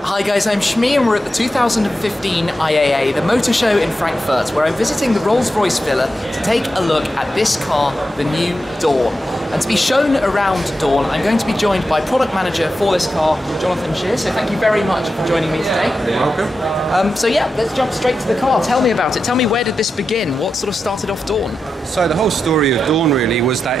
Hi guys, I'm Shmee and we're at the 2015 IAA, the motor show in Frankfurt, where I'm visiting the Rolls-Royce Villa to take a look at this car, the new Dawn. And to be shown around Dawn, I'm going to be joined by product manager for this car, Jonathan Shears. So thank you very much for joining me today. You're welcome. Um, so yeah, let's jump straight to the car. Tell me about it. Tell me where did this begin? What sort of started off Dawn? So the whole story of Dawn really was that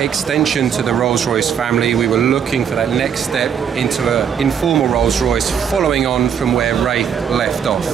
extension to the Rolls-Royce family. We were looking for that next step into an informal Rolls-Royce, following on from where Wraith left off.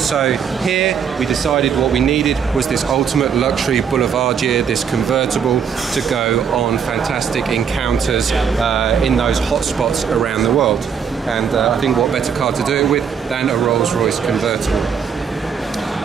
So here we decided what we needed was this ultimate luxury boulevardier, this convertible to go on fantastic encounters uh, in those hotspots around the world. And uh, I think what better car to do it with than a Rolls-Royce convertible.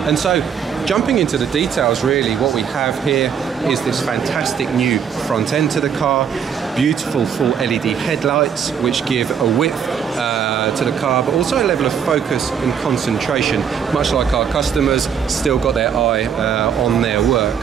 And so Jumping into the details, really, what we have here is this fantastic new front end to the car, beautiful full LED headlights, which give a width uh, to the car, but also a level of focus and concentration, much like our customers still got their eye uh, on their work.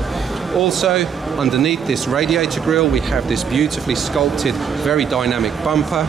Also, underneath this radiator grille, we have this beautifully sculpted, very dynamic bumper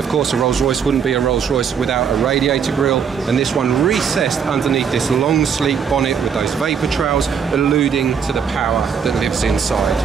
of course, a Rolls Royce wouldn't be a Rolls Royce without a radiator grille, and this one recessed underneath this long, sleek bonnet with those vapor trails, alluding to the power that lives inside.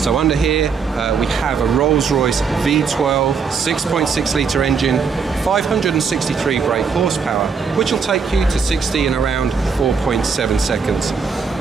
So under here, uh, we have a Rolls-Royce V12 6.6 litre engine, 563 brake horsepower, which will take you to 60 in around 4.7 seconds.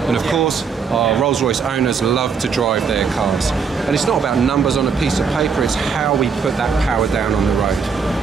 And of course, our Rolls-Royce owners love to drive their cars. And it's not about numbers on a piece of paper, it's how we put that power down on the road.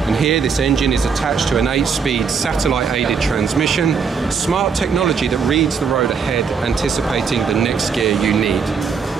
And here, this engine is attached to an 8-speed satellite-aided transmission, smart technology that reads the road ahead, anticipating the next gear you need.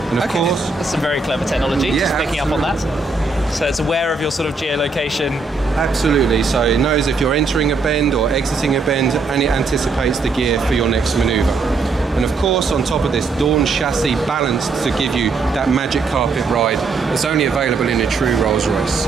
And of okay. course... That's some very clever technology, yeah, just picking absolutely. up on that. So it's aware of your sort of geolocation. Absolutely. So it knows if you're entering a bend or exiting a bend, and it anticipates the gear for your next maneuver. And of course, on top of this, Dawn chassis balanced to give you that magic carpet ride that's only available in a true Rolls Royce.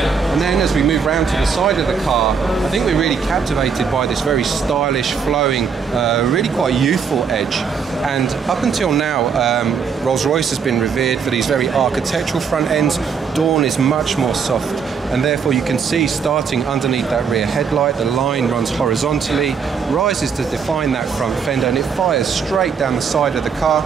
And then as we move round to the side of the car, I think we're really captivated by this very stylish, flowing, uh, really quite youthful edge. And up until now, um, Rolls-Royce has been revered for these very architectural front ends. Dawn is much more soft and therefore you can see starting underneath that rear headlight, the line runs horizontally, rises to define that front fender, and it fires straight down the side of the car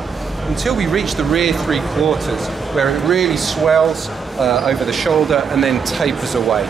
until we reach the rear three quarters, where it really swells uh, over the shoulder and then tapers away.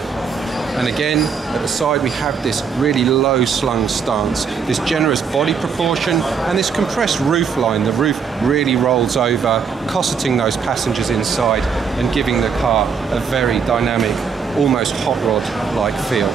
And again, at the side we have this really low slung stance, this generous body proportion and this compressed roof line. The roof really rolls over, cosseting those passengers inside and giving the car a very dynamic almost hot rod like feel.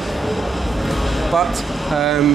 But um,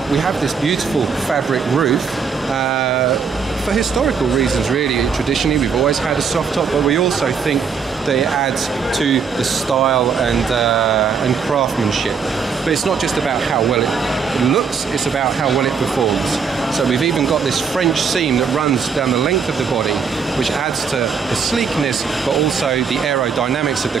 we have this beautiful fabric roof. Uh, for historical reasons, really, traditionally we've always had a soft top, but we also think that it adds to the style and, uh, and craftsmanship. But it's not just about how well it looks, it's about how well it performs. So we've even got this French seam that runs down the length of the body, which adds to the sleekness, but also the aerodynamics of the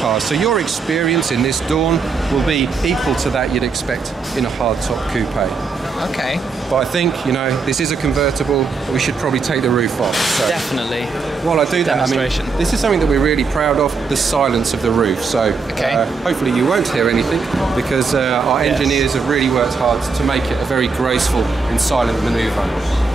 car. So your experience in this Dawn will be equal to that you'd expect in a hardtop coupe. Okay. But I think, you know, this is a convertible, we should probably take the roof off. So Definitely. While I do that, I mean, this is something that we're really proud of, the silence of the roof. So okay. Uh, hopefully you won't hear anything because uh, our yes. engineers have really worked hard to make it a very graceful and silent manoeuvre.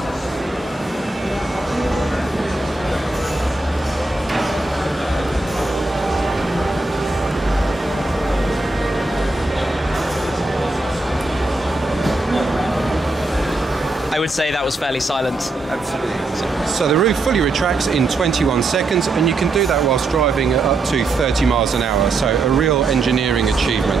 Would say that was fairly silent. Absolutely. So the roof fully retracts in 21 seconds, and you can do that whilst driving at up to 30 miles an hour. So a real engineering achievement.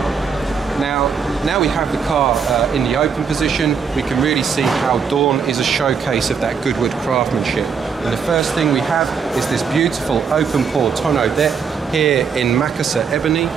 Now, now we have the car uh, in the open position, we can really see how Dawn is a showcase of that Goodwood craftsmanship. And the first thing we have is this beautiful open pore tonneau deck here in Makassar ebony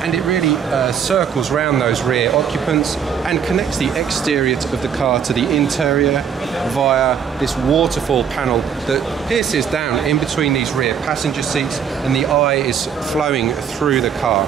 and it really uh, circles round those rear occupants and connects the exterior of the car to the interior via this waterfall panel that pierces down in between these rear passenger seats and the eye is flowing through the car.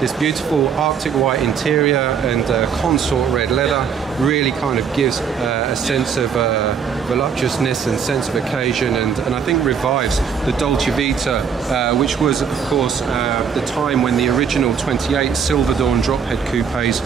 this beautiful Arctic white interior and uh, consort red leather really kind of gives uh, a sense of uh, voluptuousness and sense of occasion and, and I think revives the Dolce Vita, uh, which was of course uh, the time when the original 28 Silver Dawn drophead coupes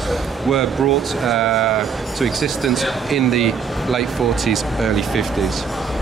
were brought uh, to existence in the late 40s, early 50s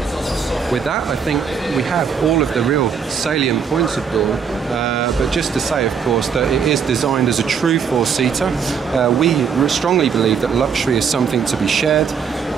with that, I think we have all of the real salient points of Dawn. Uh, but just to say, of course, that it is designed as a true four-seater. Uh, we strongly believe that luxury is something to be shared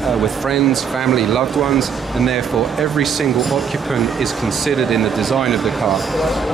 uh, with friends, family, loved ones, and therefore every single occupant is considered in the design of the car.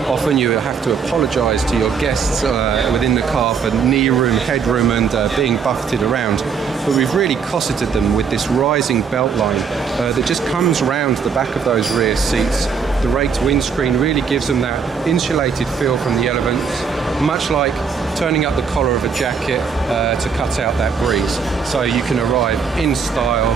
Often you have to apologise to your guests uh, within the car for knee room, headroom, and uh, being buffeted around. But we've really cosseted them with this rising belt line uh, that just comes round the back of those rear seats. The raked windscreen really gives them that insulated feel from the elements, much like turning up the collar of a jacket uh, to cut out that breeze. So you can arrive in style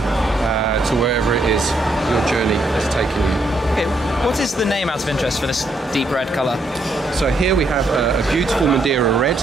uh, to wherever it is your journey has taken you. Okay, what is the name out of interest for this deep red colour? So here we have a, a beautiful Madeira red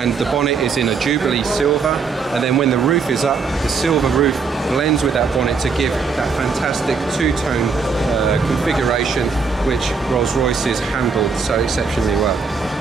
and the bonnet is in a Jubilee silver and then when the roof is up, the silver roof blends with that bonnet to give that fantastic two-tone uh, configuration which Rolls-Royce has handled so exceptionally well.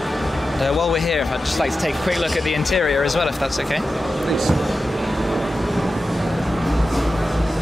Uh, while we're here, I'd just like to take a quick look at the interior as well, if that's okay. Please.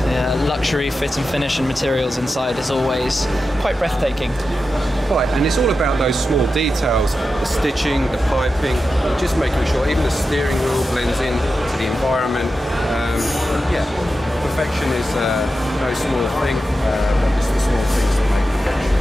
The luxury fit and finish and materials inside is always quite breathtaking. Quite, and it's all about those small details, the stitching, the piping, just making sure even the steering wheel blends in to the environment. Um, yeah, perfection is uh, no small thing, uh, but it's the small things that make perfection.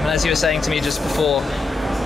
And as you were saying to me just before,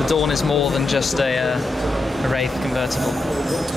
the Dawn is more than just a, uh, a Wraith convertible.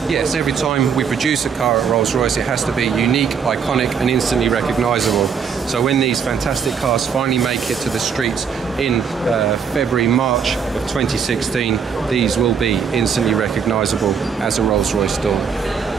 Yes, every time we produce a car at Rolls-Royce, it has to be unique, iconic, and instantly recognisable. So when these fantastic cars finally make it to the streets in uh, February, March of 2016, these will be instantly recognisable as a Rolls-Royce Dawn.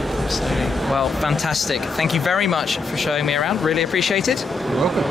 Well, fantastic. Thank you very much for showing me around. Really appreciate it. You're welcome.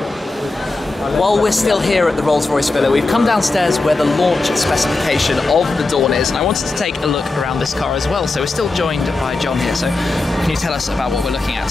While we're still here at the Rolls-Royce Villa, we've come downstairs where the launch specification of the Dawn is, and I wanted to take a look around this car as well. So we're still joined by John here. So can you tell us about what we're looking at?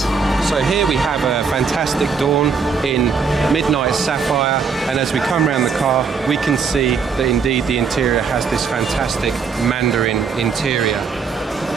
So here we have a fantastic Dawn in midnight sapphire, and as we come around the car, we can see that indeed the interior has this fantastic Mandarin interior.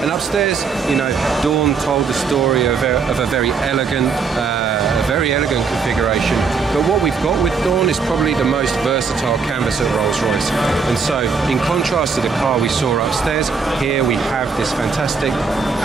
And upstairs, you know, Dawn told the story of a, of a very elegant, uh, a very elegant configuration. But what we've got with Dawn is probably the most versatile canvas at Rolls-Royce. And so, in contrast to the car we saw upstairs, here we have this fantastic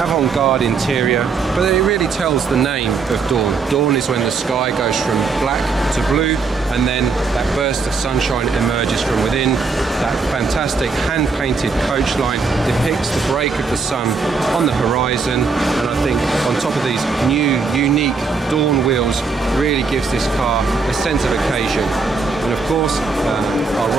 avant-garde interior, but it really tells the name of Dawn. Dawn is when the sky goes from black to blue, and then that burst of sunshine emerges from within. That fantastic hand-painted coach line depicts the break of the sun on the horizon and I think top of these new unique Dawn wheels really gives this car a sense of occasion. And of course uh, our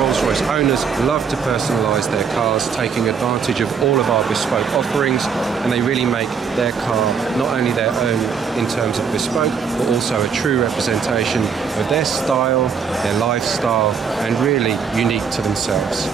Rolls-Royce owners love to personalise their cars taking advantage of all of our bespoke offerings. And they really make their car not only their own in terms of bespoke but also a true representation of their style, their lifestyle and really unique to themselves.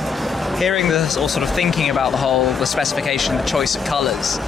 Hearing this or sort of thinking about the whole the specification, the choice of colours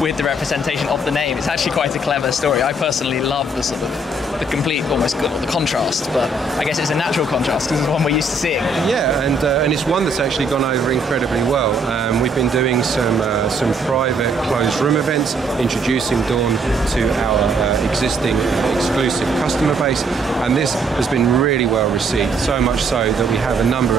with the representation of the name, it's actually quite a clever story. I personally love the sort of the complete, almost the contrast, but I guess it's a natural contrast because it's one we're used to seeing. Yeah, and uh, and it's one that's actually gone over incredibly well. Um, we've been doing some uh, some private closed room events, introducing Dawn to our uh, existing exclusive customer base, and this has been really well received. So much so that we have a number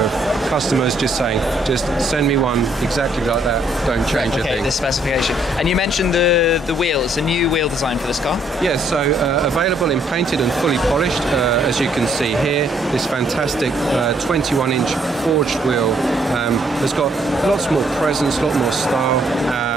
of customers just saying, just send me one exactly like that. Don't change a thing. the specification. And you mentioned the the wheels, a new wheel design for this car. Yes, yeah, so uh, available in paint painted and fully polished, uh, as you can see here. This fantastic 21-inch uh, forged wheel um, has got lots more presence, a lot more style.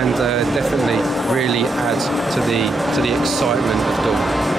And uh, definitely really adds to the to the excitement of Dawn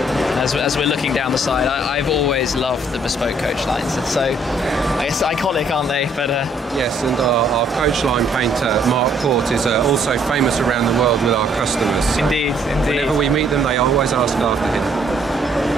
as, as we're looking down the side. I, have always loved the bespoke coach lines. It's so, I guess, iconic, aren't they? But uh, yes, and our, our, coach line painter Mark Court is uh, also famous around the world with our customers. Indeed, indeed. Whenever we meet them, they always ask after him.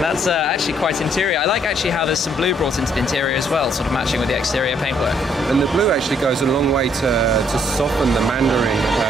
That's uh, actually quite interior. I like actually how there's some blue brought into the interior as well, sort of matching with the exterior paintwork. And the blue actually goes a long way to, to soften the Mandarin uh,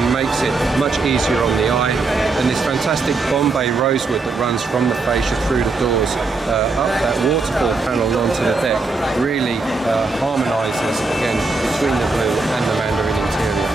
and makes it much easier on the eye. And this fantastic Bombay rosewood that runs from the fascia through the doors uh, up that waterfall panel onto the deck really uh, harmonises again between the blue and the Mandarin interior.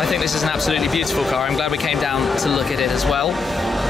I think this is an absolutely beautiful car. I'm glad we came down to look at it as well.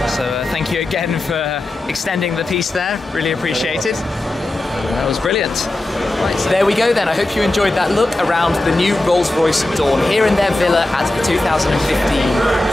So uh, thank you again for extending the piece there. Really appreciate it. That was brilliant. Right, so there we go then. I hope you enjoyed that look around the new Rolls-Royce Dawn here in their villa at the 2015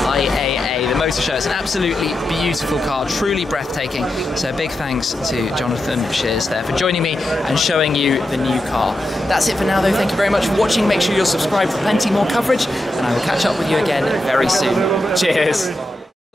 IAA, the motor show. It's an absolutely beautiful car, truly breathtaking. So big thanks to Jonathan Shears there for joining me and showing you the new car. That's it for now though. Thank you very much for watching. Make sure you're subscribed for plenty more coverage and I will catch up with you again very soon. Cheers.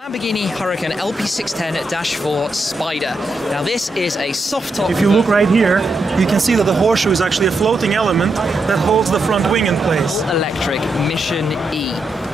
Lamborghini Huracan LP610-4 Spider. Now this is a soft top. If you look right here, you can see that the horseshoe is actually a floating element that holds the front wing in place. Electric Mission E.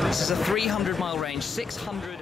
This is a 300 mile range, 600